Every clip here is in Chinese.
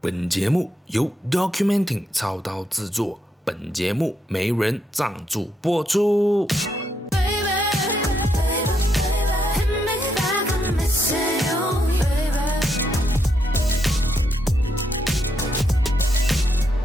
本节目由 Documenting 操刀制作，本节目没人赞助播出。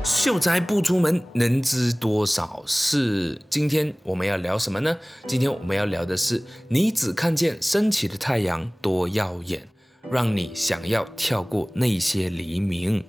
秀才不出门，能知多少事？今天我们要聊什么呢？今天我们要聊的是，你只看见升起的太阳多耀眼。让你想要跳过那些黎明。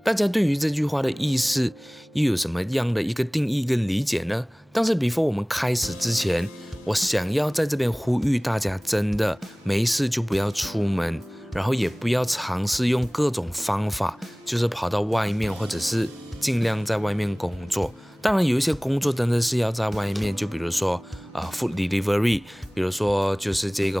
大家对于这句话的意思又有什么样的一个定义跟理解呢？但是，before 我们开始之前，我想要在这边呼吁大家，真的没事就不要出门，然后也不要尝试用各种方法，就是跑到外面，或者是尽量在外面工作。当然，有一些工作真的是要在外面，就比如说啊、，food delivery，比如说就是这个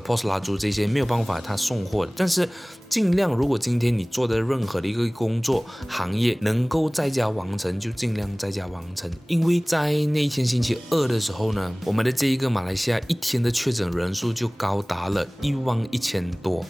post 蜡烛这些没有办法他送货的。但是尽量，如果今天你做的任何的一个工作行业能够在家完成，就尽量在家完成。因为在那一天星期二的时候呢，我们的这一个马来西亚一天的确诊人数就高达了一万一千多，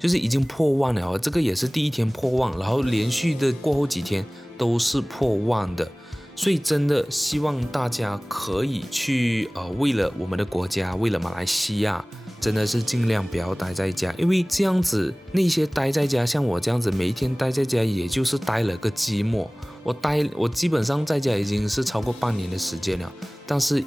就是已经破万了。这个也是第一天破万，然后连续的过后几天都是破万的。所以真的希望大家可以去呃，为了我们的国家，为了马来西亚，真的是尽量不要待在家，因为这样子那些待在家，像我这样子每一天待在家，也就是待了个寂寞。我待我基本上在家已经是超过半年的时间了，但是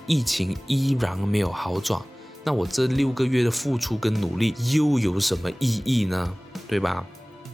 疫情依然没有好转。那我这六个月的付出跟努力又有什么意义呢？对吧？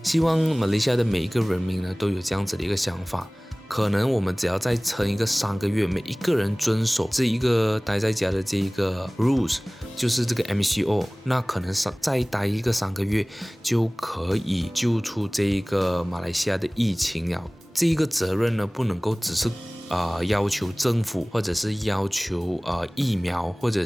希望马来西亚的每一个人民呢都有这样子的一个想法。可能我们只要再撑一个三个月，每一个人遵守这一个待在家的这一个 rules，就是这个 MCO，那可能三再待一个三个月就可以救出这一个马来西亚的疫情了。这一个责任呢，不能够只是啊、要求政府，或者是要求啊、呃、疫苗，或者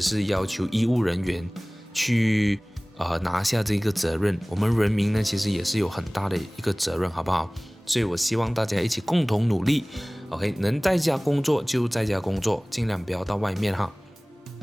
是要求医务人员去啊、呃、拿下这个责任。我们人民呢，其实也是有很大的一个责任，好不好？所以，我希望大家一起共同努力，OK，能在家工作就在家工作，尽量不要到外面哈。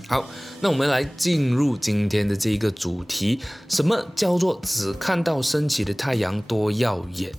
好，那我们来进入今天的这一个主题，什么叫做只看到升起的太阳多耀眼？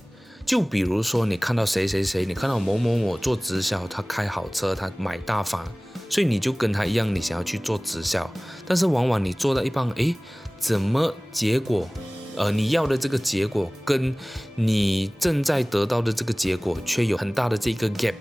就比如说，你看到谁谁谁，你看到某某某做直销，他开好车，他买大房，所以你就跟他一样，你想要去做直销，但是往往你做到一半，诶，怎么结果？呃，你要的这个结果跟你正在得到的这个结果却有很大的这个 gap，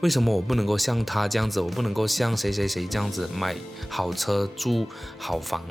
为什么我不能够像他这样子，我不能够像谁谁谁这样子买好车住好房？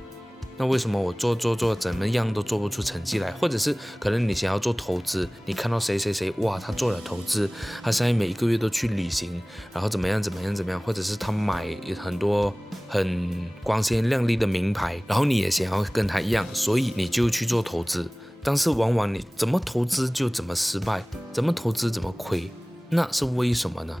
那为什么我做做做怎么样都做不出成绩来？或者是可能你想要做投资，你看到谁谁谁哇，他做了投资，他现在每一个月都去旅行，然后怎么样怎么样怎么样，或者是他买很多很光鲜亮丽的名牌，然后你也想要跟他一样，所以你就去做投资，但是往往你怎么投资就怎么失败，怎么投资怎么亏，那是为什么呢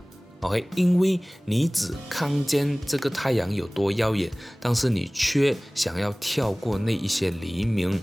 ？OK，因为你只看见这个太阳有多耀眼，但是你却想要跳过那一些黎明，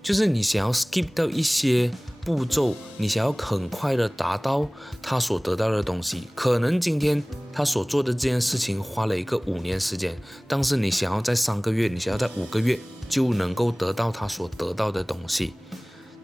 就是你想要 skip 掉一些步骤，你想要很快的达到他所得到的东西。可能今天他所做的这件事情花了一个五年时间，但是你想要在三个月，你想要在五个月就能够得到他所得到的东西，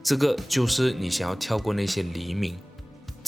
这个就是你想要跳过那些黎明。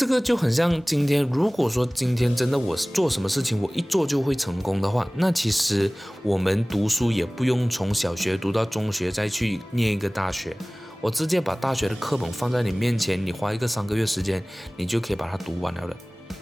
这个就很像今天，如果说今天真的我做什么事情，我一做就会成功的话，那其实我们读书也不用从小学读到中学再去念一个大学，我直接把大学的课本放在你面前，你花一个三个月时间，你就可以把它读完了的。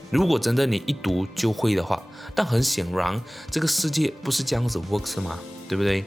如果真的你一读就会的话，但很显然这个世界不是这样子 works 嘛，对不对？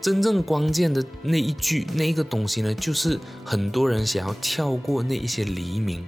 真正关键的那一句那一个东西呢，就是很多人想要跳过那一些黎明。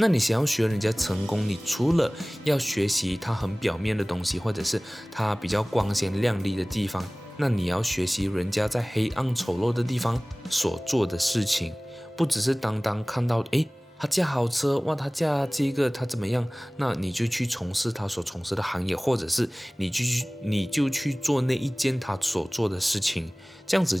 那你想要学人家成功，你除了要学习他很表面的东西，或者是他比较光鲜亮丽的地方，那你要学习人家在黑暗丑陋的地方所做的事情，不只是单单看到，诶，他驾好车，哇，他驾这个他怎么样，那你就去从事他所从事的行业，或者是你就去你就去做那一件他所做的事情，这样子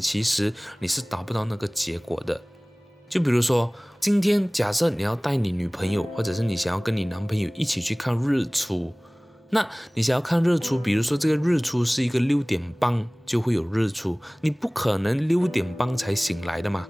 其实你是达不到那个结果的。就比如说，今天假设你要带你女朋友，或者是你想要跟你男朋友一起去看日出，那你想要看日出，比如说这个日出是一个六点半就会有日出，你不可能六点半才醒来的嘛，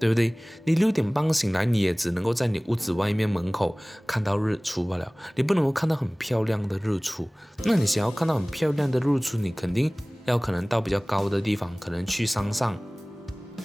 对不对？你六点半醒来，你也只能够在你屋子外面门口看到日出罢了，你不能够看到很漂亮的日出。那你想要看到很漂亮的日出，你肯定要可能到比较高的地方，可能去山上，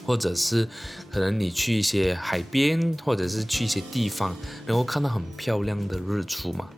或者是可能你去一些海边，或者是去一些地方，能够看到很漂亮的日出嘛。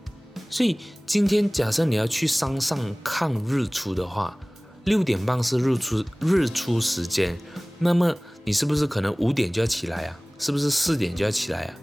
所以今天假设你要去山上看日出的话，六点半是日出日出时间，那么。你是不是可能五点就要起来啊？是不是四点就要起来啊？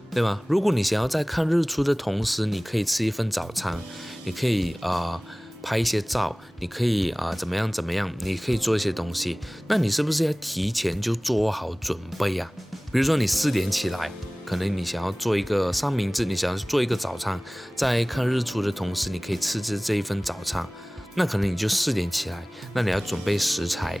对吗？如果你想要在看日出的同时，你可以吃一份早餐，你可以啊、拍一些照，你可以啊、怎么样怎么样，你可以做一些东西，那你是不是要提前就做好准备呀？比如说你四点起来，可能你想要做一个三明治，你想要做一个早餐，在看日出的同时，你可以吃吃这一份早餐，那可能你就四点起来，那你要准备食材。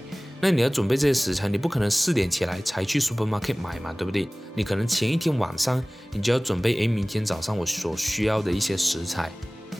那你要准备这些食材，你不可能四点起来才去 supermarket 买嘛，对不对？你可能前一天晚上你就要准备，诶，明天早上我所需要的一些食材，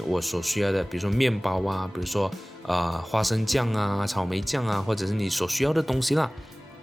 我所需要的，比如说面包啊，比如说、呃、花生酱啊、草莓酱啊，或者是你所需要的东西啦，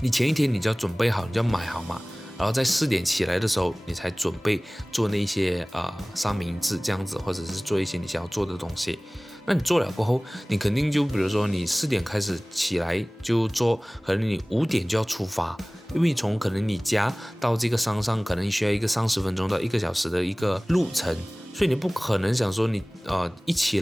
你前一天你就要准备好，你就要买好嘛，然后在四点起来的时候，你才准备做那些、呃、三明治这样子，或者是做一些你想要做的东西。那你做了过后，你肯定就比如说你四点开始起来就做，可能你五点就要出发，因为从可能你家到这个山上，可能需要一个三十分钟到一个小时的一个路程，所以你不可能想说你呃一起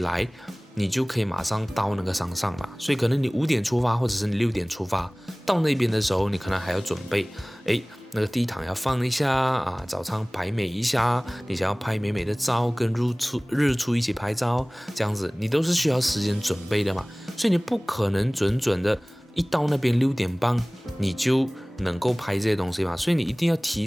来你就可以马上到那个山上嘛，所以可能你五点出发，或者是你六点出发，到那边的时候，你可能还要准备，诶。那个地毯要放一下啊，早餐摆美一下，你想要拍美美的照，跟日出日出一起拍照，这样子你都是需要时间准备的嘛，所以你不可能准准的，一到那边六点半你就能够拍这些东西嘛，所以你一定要提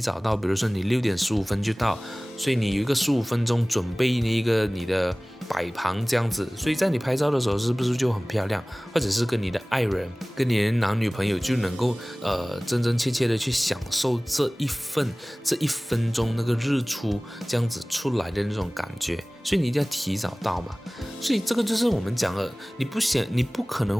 早到，比如说你六点十五分就到，所以你有一个十五分钟准备那一个你的摆盘这样子，所以在你拍照的时候是不是就很漂亮？或者是跟你的爱人、跟你的男女朋友就能够呃真真切切的去享受这一份这一分钟那个日出这样子出来的那种感觉，所以你一定要提早到嘛。所以这个就是我们讲的，你不想你不可能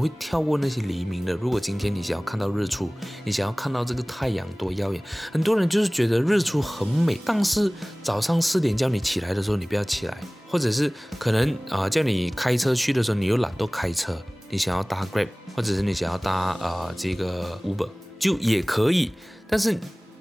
会跳过那些黎明的。如果今天你想要看到日出，你想要看到这个太阳多耀眼，很多人就是觉得日出很美，但是早上四点叫你起来的时候，你不要起来。或者是可能啊、叫你开车去的时候，你又懒得开车，你想要搭 Grab，或者是你想要搭啊、这个 Uber，就也可以。但是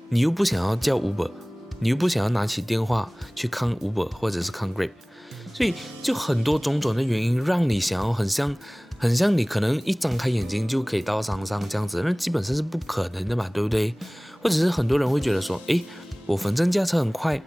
你又不想要叫 Uber，你又不想要拿起电话去看 Uber 或者是看 Grab，所以就很多种种的原因，让你想要很像很像你可能一张开眼睛就可以到山上这样子，那基本上是不可能的嘛，对不对？或者是很多人会觉得说，诶，我反正驾车很快。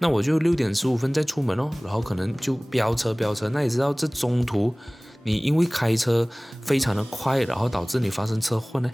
那我就六点十五分再出门哦，然后可能就飙车飙车。那你知道这中途你因为开车非常的快，然后导致你发生车祸呢，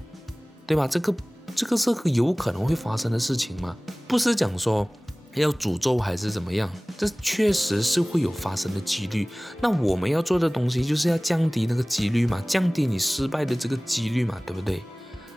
对吧？这个这个是有可能会发生的事情吗？不是讲说要诅咒还是怎么样，这确实是会有发生的几率。那我们要做的东西就是要降低那个几率嘛，降低你失败的这个几率嘛，对不对？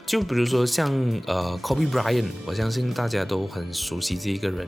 就比如说像呃 Kobe Bryant，我相信大家都很熟悉这一个人。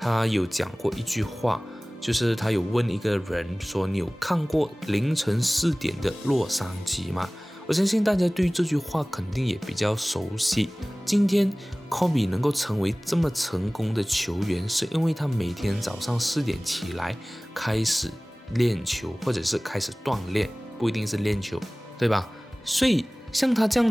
他有讲过一句话，就是他有问一个人说：“你有看过凌晨四点的洛杉矶吗？”我相信大家对于这句话肯定也比较熟悉。今天科比能够成为这么成功的球员，是因为他每天早上四点起来开始练球，或者是开始锻炼，不一定是练球，对吧？所以像他这样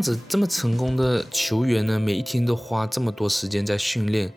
子这么成功的球员呢，每一天都花这么多时间在训练。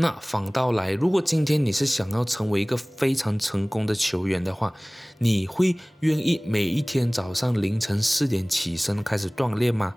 那反倒来，如果今天你是想要成为一个非常成功的球员的话，你会愿意每一天早上凌晨四点起身开始锻炼吗？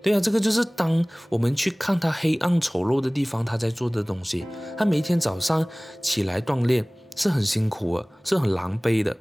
对啊，这个就是当我们去看他黑暗丑陋的地方，他在做的东西。他每一天早上起来锻炼是很辛苦啊，是很狼狈的，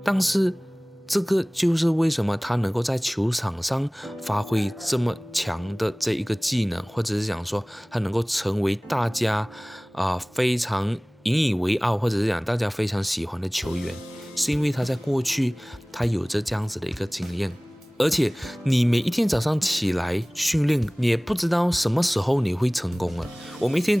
但是。这个就是为什么他能够在球场上发挥这么强的这一个技能，或者是讲说他能够成为大家啊、非常引以为傲，或者是讲大家非常喜欢的球员，是因为他在过去他有着这样子的一个经验。而且你每一天早上起来训练，你也不知道什么时候你会成功了。我每天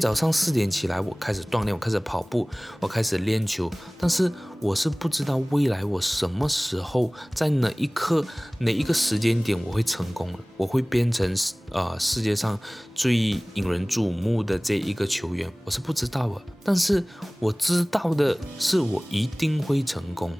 早上四点起来，我开始锻炼，我开始跑步，我开始练球，但是我是不知道未来我什么时候，在哪一刻、哪一个时间点我会成功了，我会变成呃世界上最引人瞩目的这一个球员，我是不知道的。但是我知道的是，我一定会成功。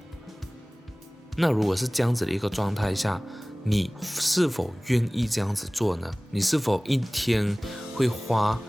那如果是这样子的一个状态下，你是否愿意这样子做呢？你是否一天会花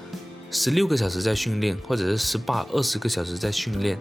十六个小时在训练，或者是十八、二十个小时在训练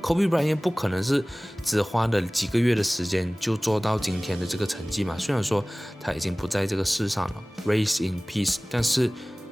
？Kobe Bryant 不可能是只花了几个月的时间就做到今天的这个成绩嘛？虽然说他已经不在这个世上了，Rise in peace，但是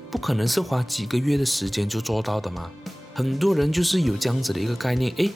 不可能是花几个月的时间就做到的嘛？很多人就是有这样子的一个概念，诶。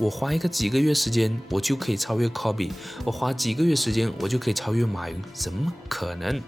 我花一个几个月时间，我就可以超越 Kobe。我花几个月时间，我就可以超越马云？怎么可能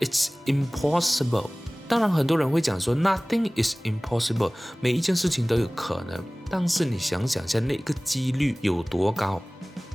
？It's impossible。当然，很多人会讲说，Nothing is impossible。每一件事情都有可能。但是你想想一下，那个几率有多高？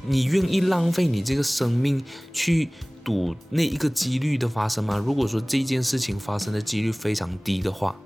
你愿意浪费你这个生命去赌那一个几率的发生吗？如果说这件事情发生的几率非常低的话，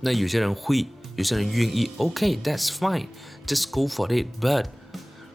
那有些人会。有些人愿意，OK，that's fine Just go for it。But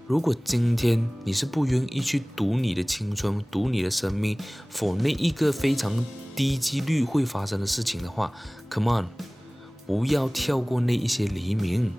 如果今天你是不愿意去赌你的青春、赌你的生命，for 那一个非常低几率会发生的事情的话，Come on，不要跳过那一些黎明。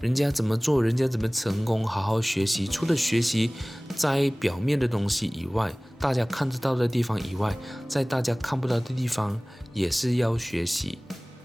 人家怎么做，人家怎么成功，好好学习。除了学习在表面的东西以外，大家看得到的地方以外，在大家看不到的地方也是要学习。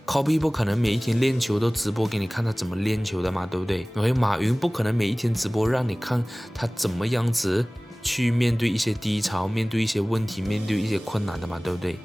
Kobe 不可能每一天练球都直播给你看他怎么练球的嘛，对不对？还有马云不可能每一天直播让你看他怎么样子去面对一些低潮、面对一些问题、面对一些困难的嘛，对不对？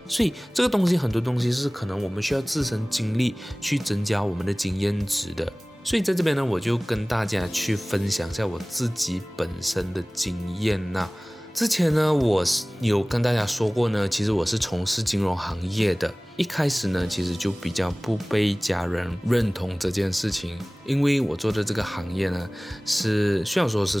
所以这个东西很多东西是可能我们需要自身经历去增加我们的经验值的。所以在这边呢，我就跟大家去分享一下我自己本身的经验呐。之前呢，我是有跟大家说过呢，其实我是从事金融行业的。一开始呢，其实就比较不被家人认同这件事情，因为我做的这个行业呢，是虽然说是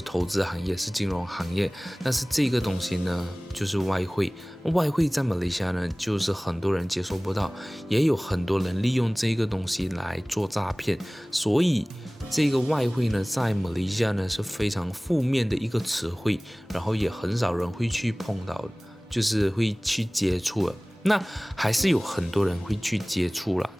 投资行业，是金融行业，但是这个东西呢，就是外汇。外汇在马来西亚呢，就是很多人接受不到，也有很多人利用这个东西来做诈骗，所以这个外汇呢，在马来西亚呢是非常负面的一个词汇，然后也很少人会去碰到，就是会去接触。那还是有很多人会去接触了，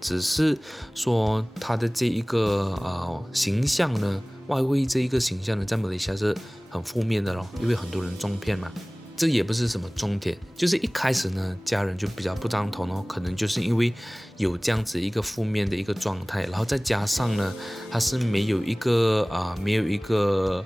只是说他的这一个呃形象呢，外汇这一个形象呢，在马来西亚是很负面的咯，因为很多人中骗嘛，这也不是什么重点，就是一开始呢，家人就比较不赞同哦，可能就是因为有这样子一个负面的一个状态，然后再加上呢，他是没有一个啊、没有一个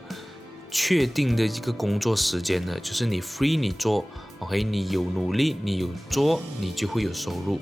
确定的一个工作时间的，就是你 free 你做。OK，你有努力，你有做，你就会有收入。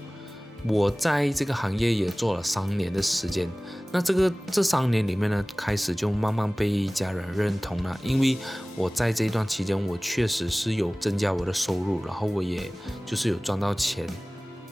我在这个行业也做了三年的时间，那这个这三年里面呢，开始就慢慢被家人认同了，因为我在这一段期间，我确实是有增加我的收入，然后我也就是有赚到钱，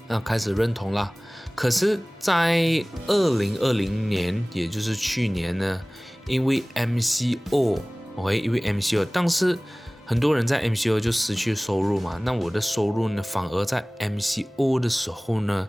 那开始认同了。可是，在二零二零年，也就是去年呢，因为 MCO，OK，因为 MCO，但是。很多人在 MCO 就失去收入嘛，那我的收入呢，反而在 MCO 的时候呢，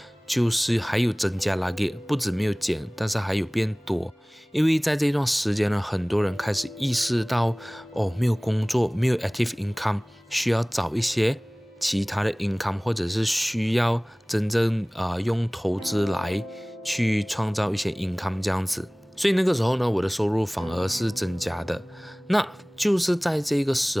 就是还有增加那个，不止没有减，但是还有变多。因为在这段时间呢，很多人开始意识到，哦，没有工作，没有 active income，需要找一些其他的 income，或者是需要真正啊、用投资来去创造一些 income 这样子。所以那个时候呢，我的收入反而是增加的。那就是在这个时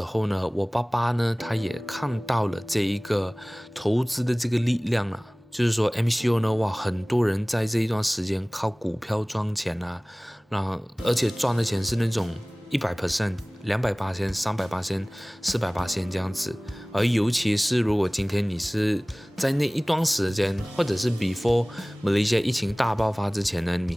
候呢，我爸爸呢，他也看到了这一个投资的这个力量啊，就是说 MCO 呢，哇，很多人在这一段时间靠股票赚钱啊，那而且赚的钱是那种一百 percent、两百八千、三百八千、四百八千这样子，而尤其是如果今天你是在那一段时间，或者是 before 马来西亚疫情大爆发之前呢，你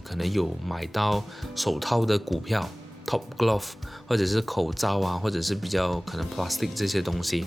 可能有买到手套的股票。Top glove，或者是口罩啊，或者是比较可能 plastic 这些东西，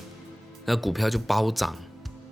那股票就暴涨。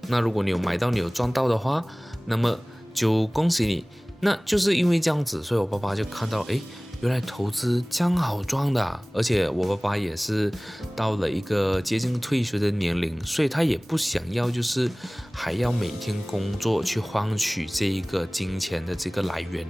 那如果你有买到，你有赚到的话，那么就恭喜你。那就是因为这样子，所以我爸爸就看到，诶，原来投资这样好赚的啊，而且我爸爸也是到了一个接近退休的年龄，所以他也不想要，就是还要每天工作去换取这一个金钱的这个来源。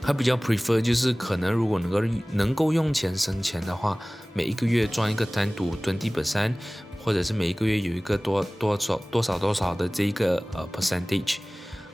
他比较 prefer 就是可能如果能够能够用钱生钱的话，每一个月赚一个单独 twenty percent，或者是每一个月有一个多多少多少多少的这一个呃 percentage，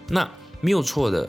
那没有错的。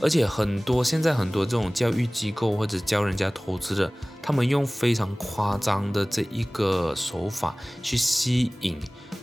而且很多现在很多这种教育机构或者教人家投资的，他们用非常夸张的这一个手法去吸引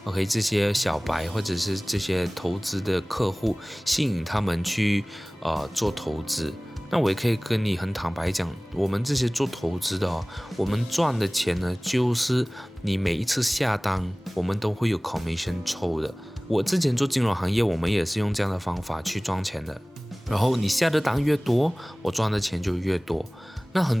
，OK 这些小白或者是这些投资的客户，吸引他们去呃做投资。那我也可以跟你很坦白讲，我们这些做投资的哦，我们赚的钱呢，就是你每一次下单，我们都会有 commission 抽的。我之前做金融行业，我们也是用这样的方法去赚钱的。然后你下的单越多，我赚的钱就越多。那很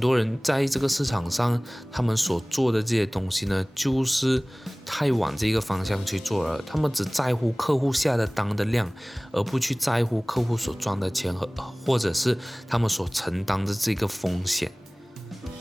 多人在这个市场上，他们所做的这些东西呢，就是太往这个方向去做了。他们只在乎客户下的单的量，而不去在乎客户所赚的钱和或者是他们所承担的这个风险。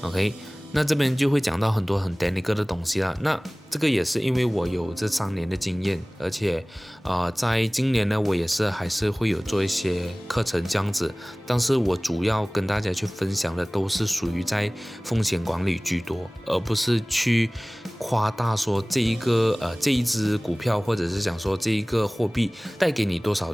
OK。那这边就会讲到很多很 technical 的东西了。那这个也是因为我有这三年的经验，而且、呃，在今年呢，我也是还是会有做一些课程这样子。但是我主要跟大家去分享的都是属于在风险管理居多，而不是去夸大说这一个呃这一只股票，或者是讲说这一个货币带给你多少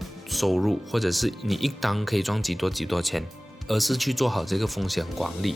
收入，或者是你一单可以赚几多几多钱，而是去做好这个风险管理。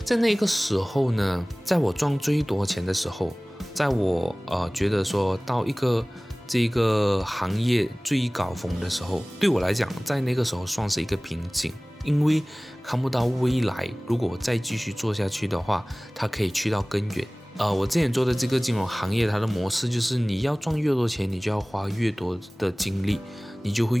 在那个时候呢，在我赚最多钱的时候，在我呃觉得说到一个这个行业最高峰的时候，对我来讲，在那个时候算是一个瓶颈，因为看不到未来。如果我再继续做下去的话，它可以去到更远。呃，我之前做的这个金融行业，它的模式就是你要赚越多钱，你就要花越多的精力，你就会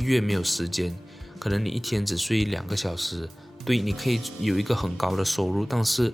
越没有时间。可能你一天只睡两个小时。对，你可以有一个很高的收入，但是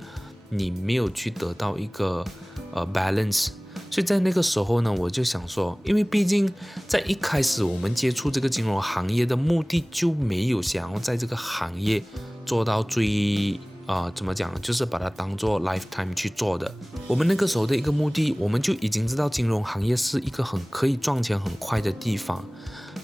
你没有去得到一个呃 balance，所以在那个时候呢，我就想说，因为毕竟在一开始我们接触这个金融行业的目的就没有想要在这个行业做到最啊、怎么讲，就是把它当做 lifetime 去做的。我们那个时候的一个目的，我们就已经知道金融行业是一个很可以赚钱很快的地方。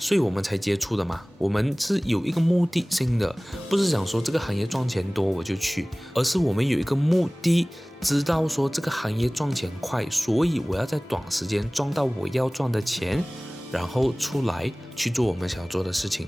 所以我们才接触的嘛，我们是有一个目的性的，不是想说这个行业赚钱多我就去，而是我们有一个目的，知道说这个行业赚钱快，所以我要在短时间赚到我要赚的钱，然后出来去做我们想要做的事情，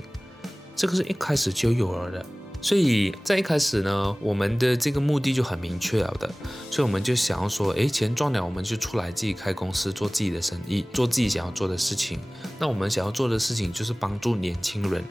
这个是一开始就有了的。所以在一开始呢，我们的这个目的就很明确了的，所以我们就想要说，诶，钱赚了，我们就出来自己开公司，做自己的生意，做自己想要做的事情。那我们想要做的事情就是帮助年轻人，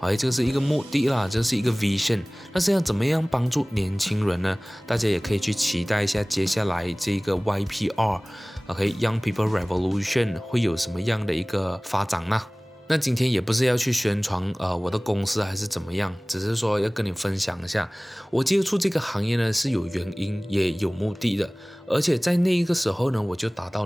哎，这个是一个目的啦，这是一个 vision。那是要怎么样帮助年轻人呢？大家也可以去期待一下接下来这个 YPR，OK，Young People Revolution 会有什么样的一个发展呢？那今天也不是要去宣传呃我的公司还是怎么样，只是说要跟你分享一下，我接触这个行业呢是有原因也有目的的，而且在那一个时候呢，我就达到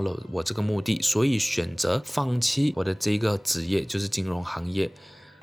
了我这个目的，所以选择放弃我的这个职业，就是金融行业，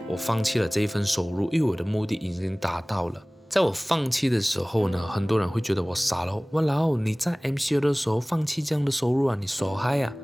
我放弃了这一份收入，因为我的目的已经达到了。在我放弃的时候呢，很多人会觉得我傻了，哇啦，你在 MCO 的时候放弃这样的收入啊，你傻嗨呀？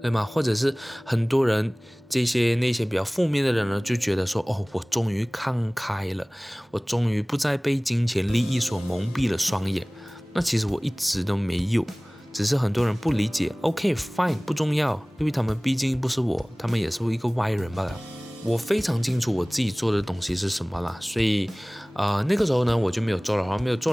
对吗？或者是很多人这些那些比较负面的人呢，就觉得说，哦，我终于看开了，我终于不再被金钱利益所蒙蔽了双眼。那其实我一直都没有，只是很多人不理解。OK，fine，不重要，因为他们毕竟不是我，他们也是一个外人罢了。我非常清楚我自己做的东西是什么啦，所以。啊、那个时候呢，我就没有做了。然后没有做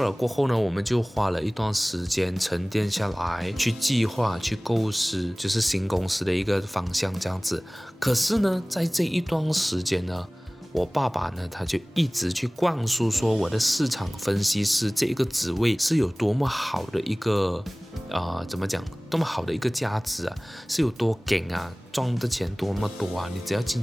了过后呢，我们就花了一段时间沉淀下来，去计划、去构思，就是新公司的一个方向这样子。可是呢，在这一段时间呢，我爸爸呢，他就一直去灌输说，我的市场分析师这个职位是有多么好的一个，啊、呃，怎么讲，多么好的一个价值啊，是有多劲啊，赚的钱多么多啊，你只要轻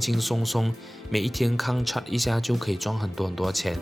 轻松松，每一天看 chart 一下就可以赚很多很多钱。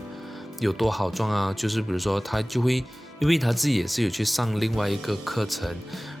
有多好赚啊？就是比如说，他就会，因为他自己也是有去上另外一个课程，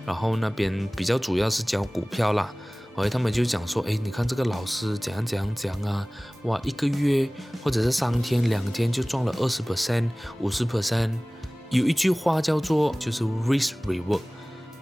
然后那边比较主要是教股票啦，哎他们就讲说，哎，你看这个老师怎样怎样讲啊，哇，一个月或者是三天两天就赚了二十 percent、五十 percent，有一句话叫做就是 risk reward，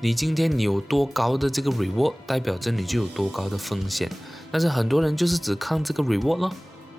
你今天你有多高的这个 reward，代表着你就有多高的风险。但是很多人就是只看这个 reward 咯，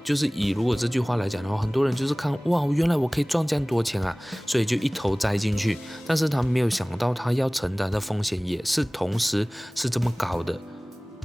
就是以如果这句话来讲的话，很多人就是看哇，原来我可以赚这样多钱啊，所以就一头栽进去。但是他没有想到他要承担的风险也是同时是这么高的，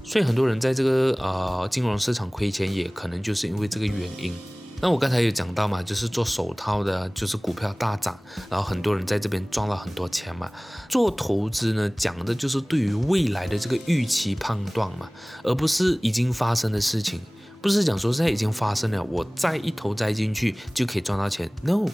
所以很多人在这个呃金融市场亏钱，也可能就是因为这个原因。那我刚才有讲到嘛，就是做手套的，就是股票大涨，然后很多人在这边赚了很多钱嘛。做投资呢，讲的就是对于未来的这个预期判断嘛，而不是已经发生的事情，不是讲说现在已经发生了，我再一头栽进去就可以赚到钱。No，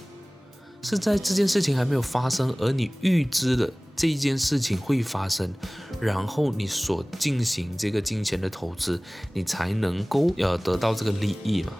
是在这件事情还没有发生，而你预知了这一件事情会发生，然后你所进行这个金钱的投资，你才能够呃得到这个利益嘛。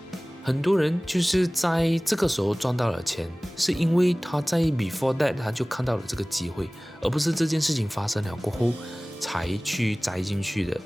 很多人就是在这个时候赚到了钱，是因为他在 before that 他就看到了这个机会，而不是这件事情发生了过后才去栽进去的。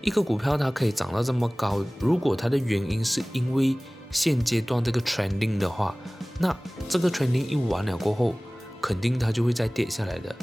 一个股票它可以涨到这么高，如果它的原因是因为现阶段这个 trending 的话，那这个 trending 一完了过后，肯定它就会再跌下来的。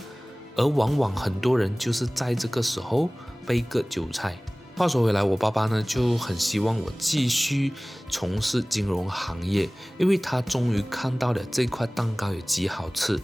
而往往很多人就是在这个时候被割韭菜。话说回来，我爸爸呢就很希望我继续从事金融行业，因为他终于看到了这块蛋糕有几好吃，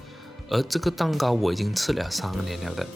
而这个蛋糕我已经吃了三年了的，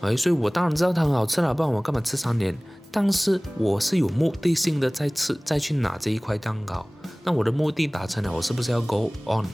哎，所以我当然知道它很好吃了，不然我干嘛吃三年？但是我是有目的性的在吃，再去拿这一块蛋糕，那我的目的达成了，我是不是要 go on？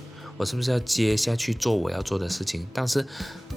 我是不是要接下去做我要做的事情？但是，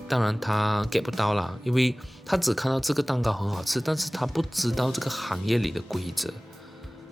当然他 get 不到啦，因为他只看到这个蛋糕很好吃，但是他不知道这个行业里的规则，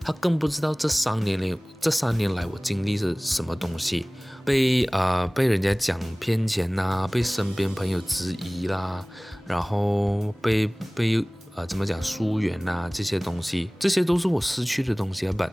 他更不知道这三年里这三年来我经历是什么东西，被啊、呃、被人家讲骗钱呐、啊，被身边朋友质疑啦，然后被被、呃、怎么讲疏远呐这些东西，这些都是我失去的东西啊。But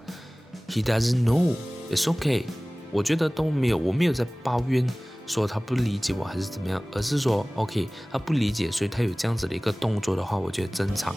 he doesn't know, it's okay. 我觉得都没有，我没有在抱怨说他不理解我还是怎么样，而是说，OK，他不理解，所以他有这样子的一个动作的话，我觉得正常。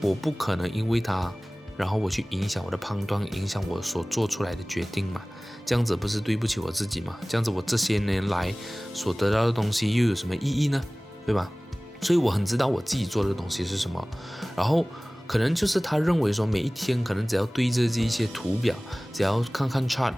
我不可能因为他，然后我去影响我的判断，影响我所做出来的决定嘛，这样子不是对不起我自己嘛？这样子我这些年来所得到的东西又有什么意义呢？对吧？所以我很知道我自己做的东西是什么，然后可能就是他认为说每一天可能只要对着这一些图表，只要看看 chart。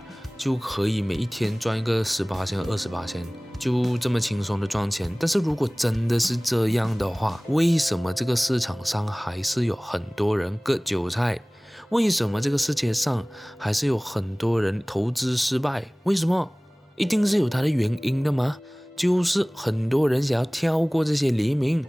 就可以每一天赚一个十八千、二十八千，就这么轻松的赚钱。但是如果真的是这样的话，为什么这个市场上还是有很多人割韭菜？为什么这个世界上还是有很多人投资失败？为什么？一定是有它的原因的吗？就是很多人想要跳过这些黎明，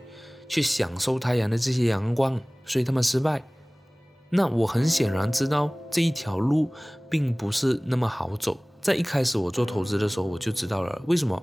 去享受太阳的这些阳光，所以他们失败。那我很显然知道这一条路并不是那么好走。在一开始我做投资的时候，我就知道了为什么。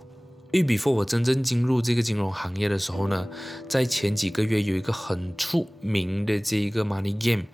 因为 before 我真正进入这个金融行业的时候呢，在前几个月有一个很出名的这一个 money game，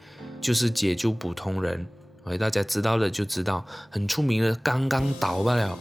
就是解救普通人。哎，大家知道了就知道，很出名的，刚刚倒罢了。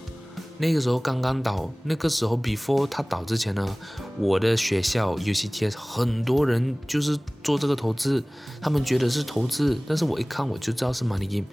那个时候刚刚倒，那个时候 before 它倒之前呢，我的学校 UCTS 很多人就是做这个投资，他们觉得是投资，但是我一看我就知道是 money game，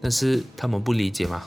但是他们不理解嘛，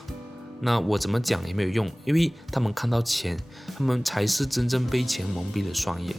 那我怎么讲也没有用，因为他们看到钱，他们才是真正被钱蒙蔽了双眼。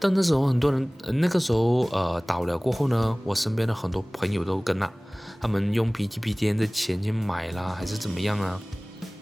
但那时候很多人，那个时候呃倒了过后呢，我身边的很多朋友都跟了，他们用 PTPTN 的钱去买啦，还是怎么样啊？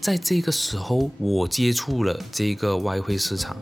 在这个时候，我接触了这个外汇市场，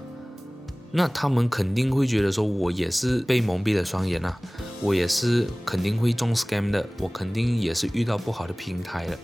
那他们肯定会觉得说，我也是被蒙蔽了双眼啊，我也是肯定会中 scam 的，我肯定也是遇到不好的平台了，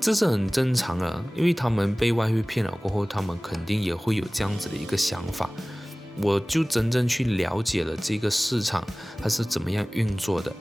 这是很正常的，因为他们被外汇骗了过后，他们肯定也会有这样子的一个想法。我就真正去了解了这个市场它是怎么样运作的。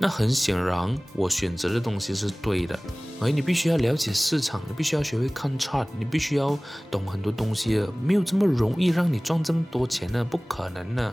那很显然，我选择的东西是对的。而，你必须要了解市场，你必须要学会看 chart，你必须要懂很多东西，没有这么容易让你赚这么多钱呢，不可能的。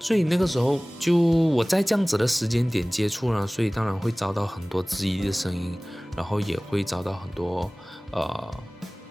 所以那个时候，就我在这样子的时间点接触了，所以当然会遭到很多质疑的声音，然后也会遭到很多呃，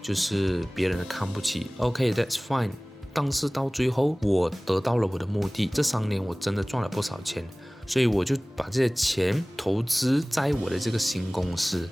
就是别人的看不起。OK，that's fine。但是到最后，我得到了我的目的。这三年我真的赚了不少钱。所以我就把这些钱投资在我的这个新公司，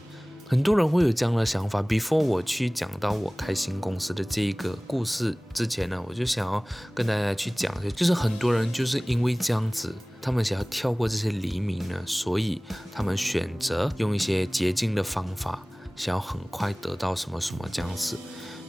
很多人会有这样的想法。Before 我去讲到我开新公司的这一个故事之前呢，我就想要跟大家去讲，就是很多人就是因为这样子，他们想要跳过这些黎明呢，所以他们选择用一些捷径的方法，想要很快得到什么什么这样子。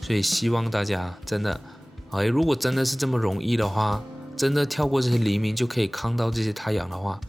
所以希望大家真的，哎，如果真的是这么容易的话，真的跳过这些黎明就可以看到这些太阳的话，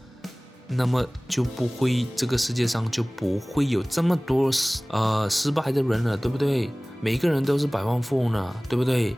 那么就不会这个世界上就不会有这么多呃失败的人了，对不对？每一个人都是百万富翁呢，对不对？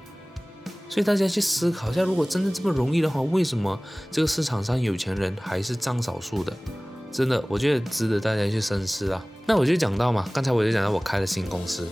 所以大家去思考一下，如果真的这么容易的话，为什么这个市场上有钱人还是占少数的？真的，我觉得值得大家去深思啊。那我就讲到嘛，刚才我就讲到我开了新公司。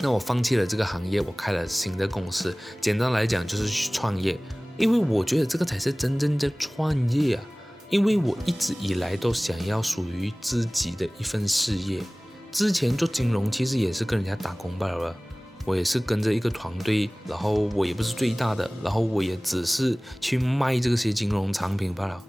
那我放弃了这个行业，我开了新的公司。简单来讲，就是去创业，因为我觉得这个才是真正的创业啊。因为我一直以来都想要属于自己的一份事业。之前做金融其实也是跟人家打工罢了，我也是跟着一个团队，然后我也不是最大的，然后我也只是去卖这些金融产品罢了。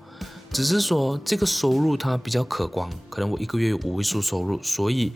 只是说这个收入它比较可观，可能我一个月有五位数收入，所以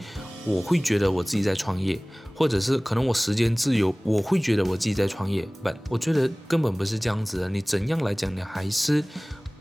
我会觉得我自己在创业，或者是可能我时间自由，我会觉得我自己在创业。But 我觉得根本不是这样子的，你怎样来讲，你还是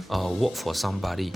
呃 work for somebody。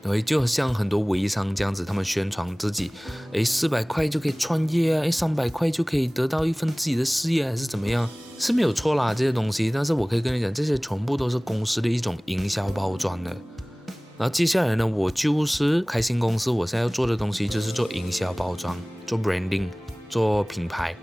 对，就像很多微商这样子，他们宣传自己，诶，四百块就可以创业啊，诶，三百块就可以得到一份自己的事业，还是怎么样？是没有错啦，这些东西。但是我可以跟你讲，这些全部都是公司的一种营销包装的。然后接下来呢，我就是开新公司，我现在要做的东西就是做营销包装，做 branding，做品牌。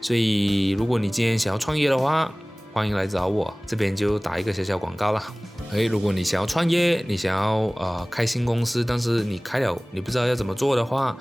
所以如果你今天想要创业的话，欢迎来找我，这边就打一个小小广告了。哎，如果你想要创业，你想要呃开新公司，但是你开了你不知道要怎么做的话，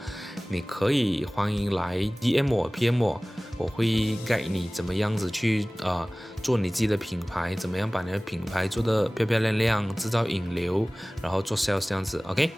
你可以欢迎来 DM 我 PM 我，我会带你怎么样子去呃做你自己的品牌，怎么样把你的品牌做得漂漂亮亮，制造引流，然后做 sales 这样子，OK。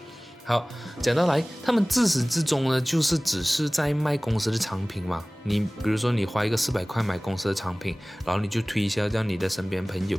好，讲到来，他们自始至终呢，就是只是在卖公司的产品嘛。你比如说你花一个四百块买公司的产品，然后你就推销到你的身边朋友。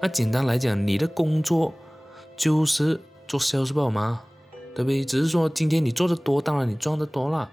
那简单来讲，你的工作就是做 sales 不好吗？对不对？只是说今天你做的多，当然你赚的多了，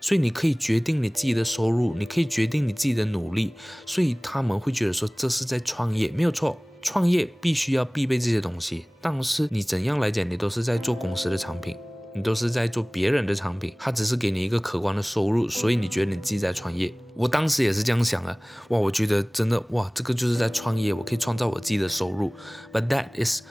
所以你可以决定你自己的收入，你可以决定你自己的努力，所以他们会觉得说这是在创业，没有错，创业必须要必备这些东西。但是你怎样来讲，你都是在做公司的产品。你都是在做别人的产品，他只是给你一个可观的收入，所以你觉得你自己在创业。我当时也是这样想的，哇，我觉得真的哇，这个就是在创业，我可以创造我自己的收入。But that is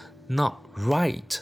not right。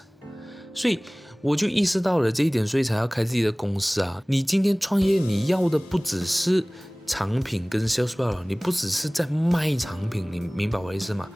所以我就意识到了这一点，所以才要开自己的公司啊。你今天创业，你要的不只是产品跟 sales 罢了，你不只是在卖产品，你明白我意思吗？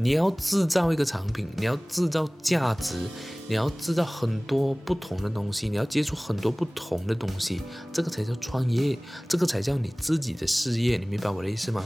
你要制造一个产品，你要制造价值，你要制造很多不同的东西，你要接触很多不同的东西，这个才叫创业，这个才叫你自己的事业，你明白我的意思吗？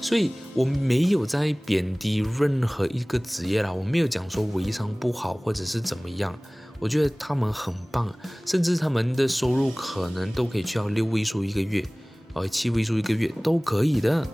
所以我没有在贬低任何一个职业啦，我没有讲说微商不好或者是怎么样，我觉得他们很棒，甚至他们的收入可能都可以去到六位数一个月，哦，七位数一个月都可以的，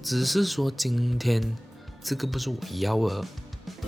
只是说今天。这个不是我要的，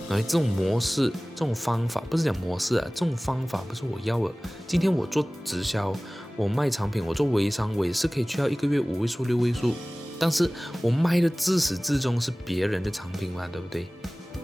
哎，这种模式、这种方法不是讲模式啊，这种方法不是我要的。今天我做直销，我卖产品，我做微商，我也是可以去到一个月五位数、六位数，但是我卖的自始至终是别人的产品嘛，对不对？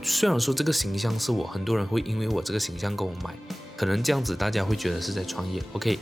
虽然说这个形象是我，很多人会因为我这个形象跟我买，可能这样子大家会觉得是在创业，OK。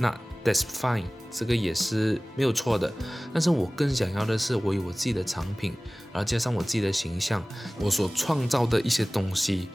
那 that's fine，这个也是没有错的。但是我更想要的是，我有我自己的产品，然后加上我自己的形象，我所创造的一些东西，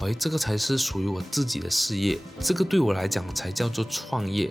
哎，这个才是属于我自己的事业。这个对我来讲才叫做创业。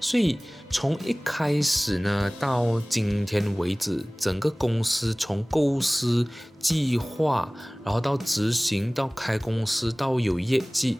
所以从一开始呢，到今天为止，整个公司从构思、计划，然后到执行，到开公司，到有业绩。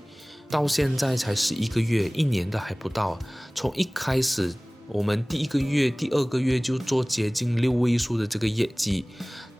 到现在才十一个月，一年的还不到。从一开始，我们第一个月、第二个月就做接近六位数的这个业绩，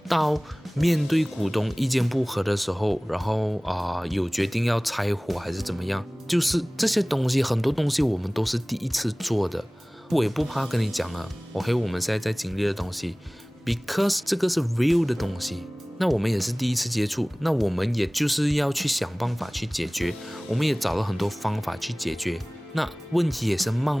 到面对股东意见不合的时候，然后啊、有决定要拆伙还是怎么样，就是这些东西，很多东西我们都是第一次做的。我也不怕跟你讲啊，我还有我们现在在经历的东西，because 这个是 real 的东西。那我们也是第一次接触，那我们也就是要去想办法去解决，我们也找了很多方法去解决，那问题也是慢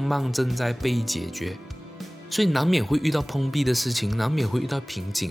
慢正在被解决，所以难免会遇到碰壁的事情，难免会遇到瓶颈，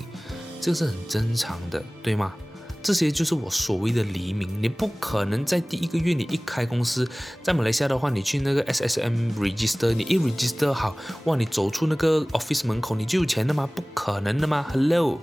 这是很正常的，对吗？这些就是我所谓的黎明。你不可能在第一个月你一开公司，在马来西亚的话，你去那个 SSM register，你一 register 好，哇，你走出那个 office 门口，你就有钱了吗？不可能的吗？Hello，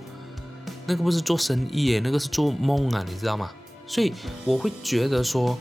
那个不是做生意耶，那个是做梦啊，你知道吗？所以我会觉得说。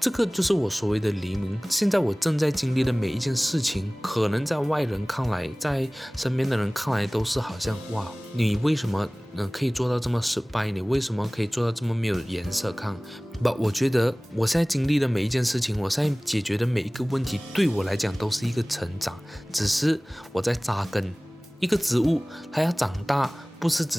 这个就是我所谓的黎明。现在我正在经历的每一件事情，可能在外人看来，在身边的人看来，都是好像哇，你为什么嗯可以做到这么失败？你为什么可以做到这么没有颜色看？不，我觉得我现在经历的每一件事情，我现在解决的每一个问题，对我来讲都是一个成长，只是我在扎根。一个植物它要长大，不是只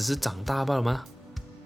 是长大罢了吗？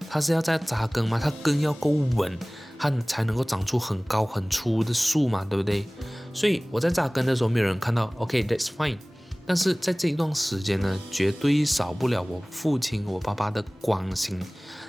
它是要在扎根吗？它根要够稳。它才能够长出很高很粗的树嘛，对不对？所以我在扎根的时候，没有人看到，OK，that's fine。但是在这一段时间呢，绝对少不了我父亲、我爸爸的关心。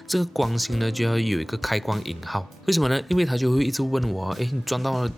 这个关心呢，就要有一个开关引号。为什么呢？因为他就会一直问我，哎，你赚到了，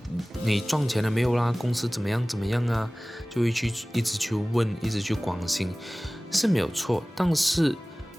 你赚钱了没有啦？公司怎么样怎么样啊？就会去一直去问，一直去关心，是没有错。但是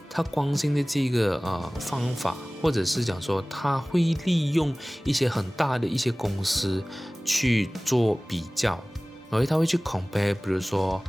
他关心的这个呃方法。或者是讲说，他会利用一些很大的一些公司去做比较，然后他会去 compare，比如说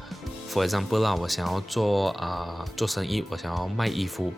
，for example 啦，我想要做啊、做生意，我想要卖衣服，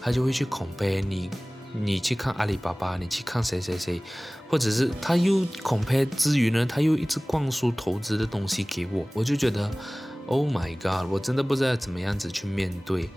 他就会去 compare 你，你去看阿里巴巴，你去看谁谁谁，或者是他又 compare 之余呢，他又一直灌输投资的东西给我，我就觉得，Oh my god，我真的不知道怎么样子去面对。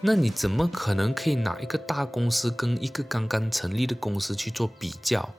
那你怎么可能可以拿一个大公司跟一个刚刚成立的公司去做比较？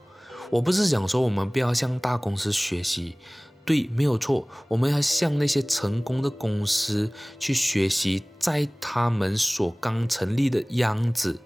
我不是想说我们不要向大公司学习，对，没有错，我们要向那些成功的公司去学习，在他们所刚成立的样子，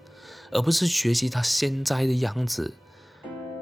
而不是学习他现在的样子。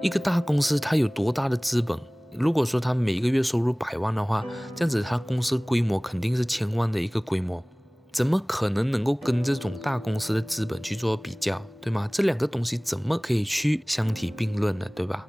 一个大公司它有多大的资本？如果说他每个月收入百万的话，这样子他公司规模肯定是千万的一个规模。怎么可能能够跟这种大公司的资本去做比较，对吗？这两个东西怎么可以去相提并论呢，对吧？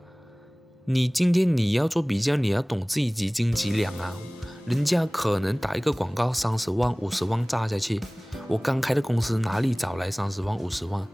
你今天你要做比较，你要懂自己几斤几两啊。人家可能打一个广告三十万、五十万炸下去，我刚开的公司哪里找来三十万、五十万？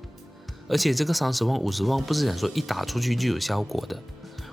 而且这个三十万、五十万不是想说一打出去就有效果的，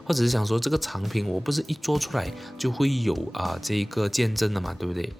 或者是想说这个产品我不是一做出来就会有啊这一个见证的嘛，对不对？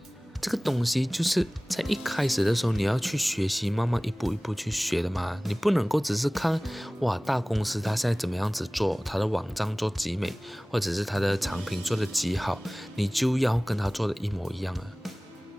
这个东西就是在一开始的时候你要去学习，慢慢一步一步去学的嘛。你不能够只是看哇，大公司它现在怎么样子做，它的网站做极美，或者是它的产品做得极好，你就要跟它做的一模一样啊。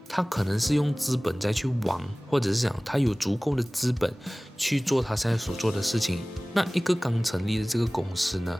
他可能是用资本再去玩，或者是讲他有足够的资本去做他现在所做的事情。那一个刚成立的这个公司呢，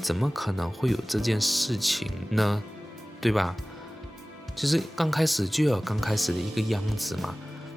怎么可能会有这件事情呢？对吧？其实刚开始就有刚开始的一个样子嘛，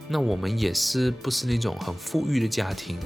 那我们也是不是那种很富裕的家庭，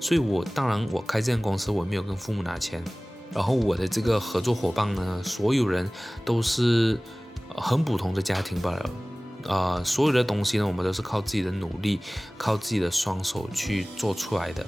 所以我当然我开这间公司我没有跟父母拿钱，然后我的这个合作伙伴呢，所有人都是很普通的家庭罢了，啊，所有的东西呢，我们都是靠自己的努力，靠自己的双手去做出来的。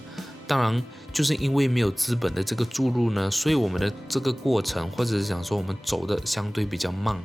当然就是因为没有资本的这个注入呢，所以我们的这个过程或者是想说我们走的相对比较慢。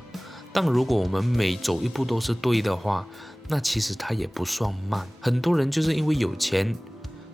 但如果我们每走一步都是对的话，那其实它也不算慢。很多人就是因为有钱，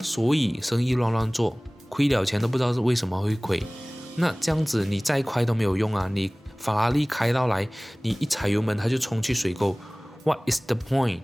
所以生意乱乱做，亏了钱都不知道是为什么会亏。那这样子你再快都没有用啊！你法拉利开到来，你一踩油门它就冲去水沟，What is the point？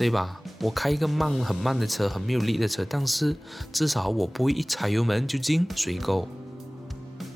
对吧？我开一个慢很慢的车，很没有力的车，但是至少我不会一踩油门就进水沟。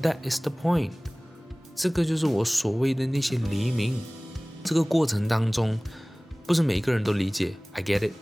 That is the point。这个就是我所谓的那些黎明，这个过程当中，不是每一个人都理解，I get it。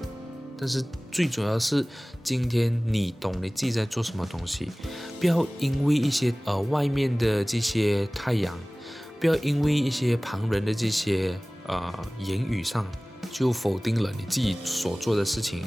但是最主要是今天你懂你自己在做什么东西，不要因为一些呃外面的这些太阳，不要因为一些旁人的这些呃言语上就否定了你自己所做的事情。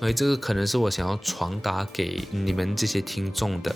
而这个可能是我想要传达给你们这些听众的。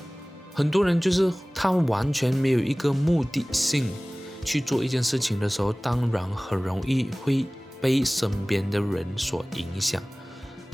很多人就是他完全没有一个目的性去做一件事情的时候，当然很容易会被身边的人所影响。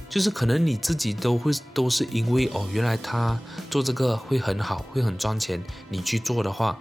就是可能你自己都会都是因为哦，原来他做这个会很好，会很赚钱，你去做的话，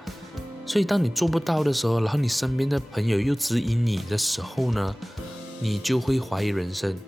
所以当你做不到的时候，然后你身边的朋友又指引你的时候呢，你就会怀疑人生，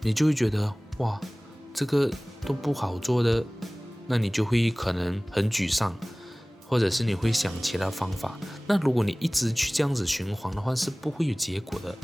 你就会觉得哇，这个都不好做的，那你就会可能很沮丧，或者是你会想其他方法。那如果你一直去这样子循环的话，是不会有结果的。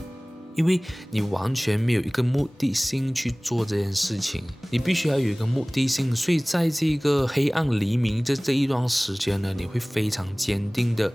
因为你完全没有一个目的性去做这件事情，你必须要有一个目的性。所以在这个黑暗黎明这这一段时间呢，你会非常坚定的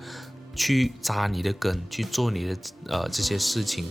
去扎你的根，去做你的呃这些事情。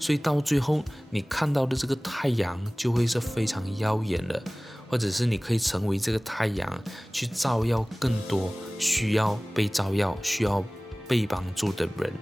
所以到最后，你看到的这个太阳就会是非常耀眼的，或者是你可以成为这个太阳，去照耀更多需要被照耀、需要被帮助的人。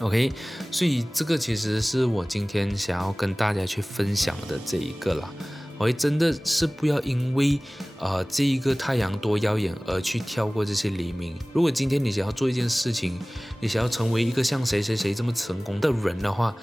OK，所以这个其实是我今天想要跟大家去分享的这一个啦。我真的是不要因为呃这一个太阳多耀眼而去跳过这些黎明。如果今天你想要做一件事情，你想要成为一个像谁谁谁这么成功的人的话，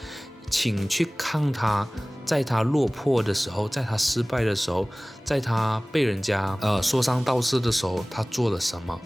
请去看他在他落魄的时候，在他失败的时候，在他被人家呃说三道四的时候，他做了什么。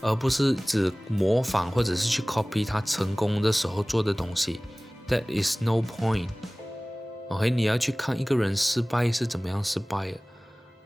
而不是只模仿或者是去 copy 他成功的时候做的东西，That is no point。OK，你要去看一个人失败是怎么样失败的，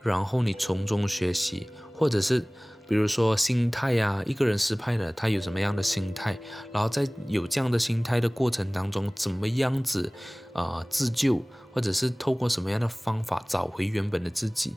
然后你从中学习，或者是比如说心态呀，一个人失败了，他有什么样的心态，然后在有这样的心态的过程当中，怎么样子啊、自救，或者是透过什么样的方法找回原本的自己，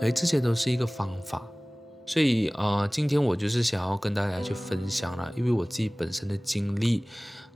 哎，这些都是一个方法。所以啊、呃，今天我就是想要跟大家去分享了，因为我自己本身的经历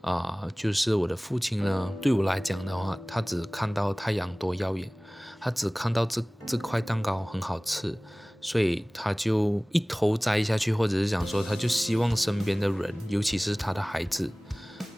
啊、就是我的父亲呢，对我来讲的话，他只看到太阳多耀眼，他只看到这这块蛋糕很好吃，所以他就一头栽下去，或者是讲说，他就希望身边的人，尤其是他的孩子，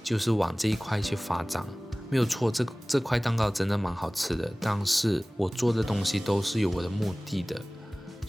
就是往这一块去发展。没有错，这这块蛋糕真的蛮好吃的，但是我做的东西都是有我的目的的。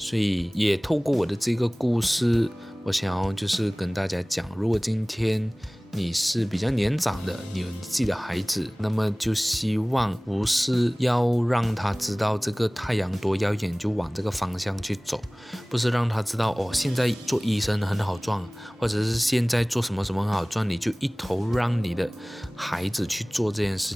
所以也透过我的这个故事，我想要就是跟大家讲，如果今天你是比较年长的，你有你自己的孩子，那么就希望不是要让他知道这个太阳多耀眼，就往这个方向去走，不是让他知道哦，现在做医生很好赚，或者是现在做什么什么很好赚，你就一头让你的孩子去做这件事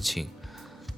情。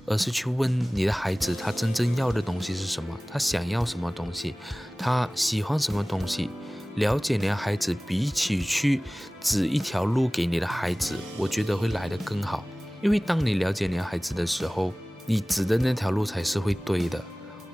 而是去问你的孩子，他真正要的东西是什么？他想要什么东西？他喜欢什么东西？了解你的孩子，比起去指一条路给你的孩子，我觉得会来得更好。因为当你了解你的孩子的时候，你指的那条路才是会对的。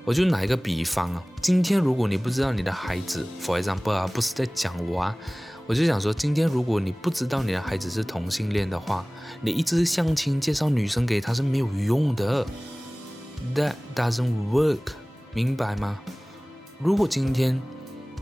我就拿一个比方啊，今天如果你不知道你的孩子，for example 啊，不是在讲我啊。我就想说，今天如果你不知道你的孩子是同性恋的话，你一直相亲介绍女生给他是没有用的。That doesn't work，明白吗？如果今天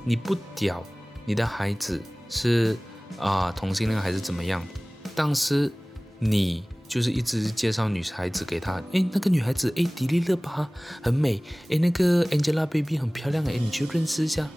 你不屌你的孩子是啊、同性恋还是怎么样，但是你就是一直介绍女孩子给他，诶，那个女孩子诶，迪丽热巴很美，诶，那个 Angelababy 很漂亮，诶，你去认识一下。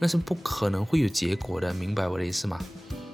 那是不可能会有结果的，明白我的意思吗？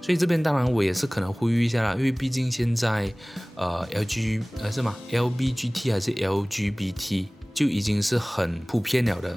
所以这边当然我也是可能呼吁一下啦，因为毕竟现在呃 L G 呃是吗？L B G T 还是 L G B T 就已经是很普遍了的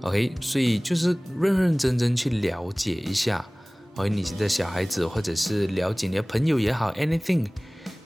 ，OK？所以就是认认真真去了解一下，而你的小孩子或者是了解你的朋友也好，anything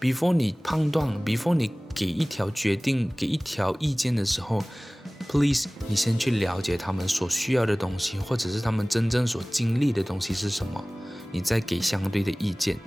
before 你判断，before 你给一条决定，给一条意见的时候。Please，你先去了解他们所需要的东西，或者是他们真正所经历的东西是什么，你再给相对的意见。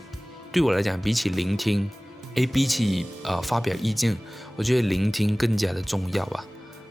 对我来讲，比起聆听，诶，比起呃发表意见，我觉得聆听更加的重要吧。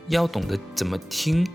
要懂得怎么听，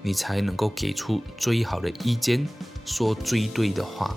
你才能够给出最好的意见，说最对的话。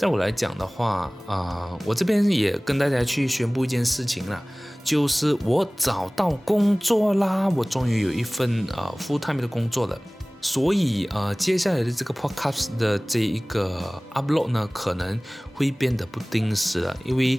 在我来讲的话，啊、我这边也跟大家去宣布一件事情了，就是我找到工作啦，我终于有一份啊 full time 的工作了，所以呃接下来的这个 podcast 的这一个 upload 呢，可能会变得不定时了，因为。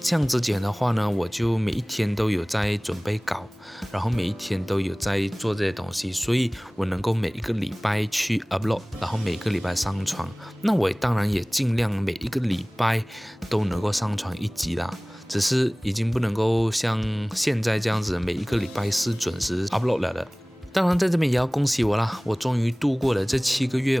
像之前的话呢，我就每一天都有在准备稿，然后每一天都有在做这些东西，所以我能够每一个礼拜去 upload，然后每个礼拜上传。那我当然也尽量每一个礼拜都能够上传一集啦，只是已经不能够像现在这样子每一个礼拜是准时 upload 了的。当然，在这边也要恭喜我啦，我终于度过了这七个月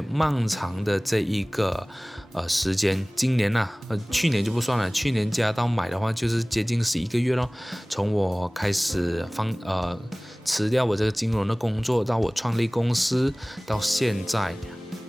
漫长的这一个呃时间。今年呐、呃，去年就不算了，去年加到买的话就是接近十一个月咯。从我开始放呃辞掉我这个金融的工作，到我创立公司，到现在，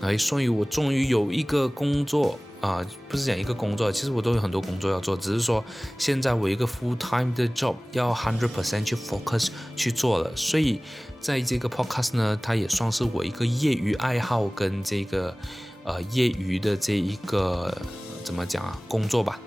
哎，所以我终于有一个工作。啊、不是讲一个工作，其实我都有很多工作要做，只是说现在我一个 full time 的 job 要 hundred percent 去 focus 去做了，所以在这个 podcast 呢，它也算是我一个业余爱好跟这个呃业余的这一个怎么讲啊工作吧，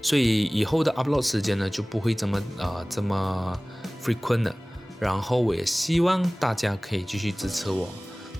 所以以后的 upload 时间呢就不会这么呃这么 frequent 了，然后我也希望大家可以继续支持我。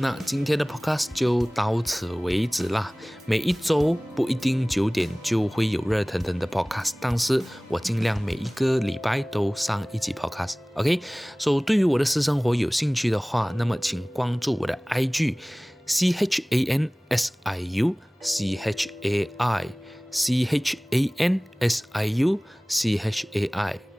那今天的 podcast 就到此为止啦。每一周不一定九点就会有热腾腾的 podcast，但是我尽量每一个礼拜都上一集 podcast。OK，所以对于我的私生活有兴趣的话，那么请关注我的 IG C H A N S I U C H A I C H A N S I U C H A I。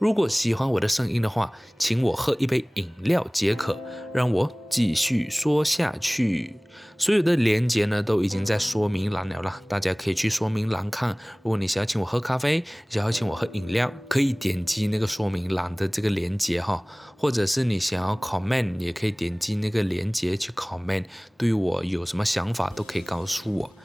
如果喜欢我的声音的话，请我喝一杯饮料解渴，让我继续说下去。所有的连接呢都已经在说明栏了啦，大家可以去说明栏看。如果你想要请我喝咖啡，想要请我喝饮料，可以点击那个说明栏的这个连接哈，或者是你想要 comment，也可以点击那个连接去 comment，对我有什么想法都可以告诉我，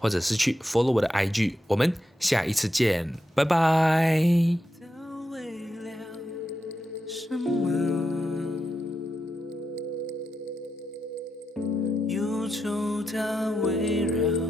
或者是去 follow 我的 IG。我们下一次见，拜拜。什么？忧愁它围绕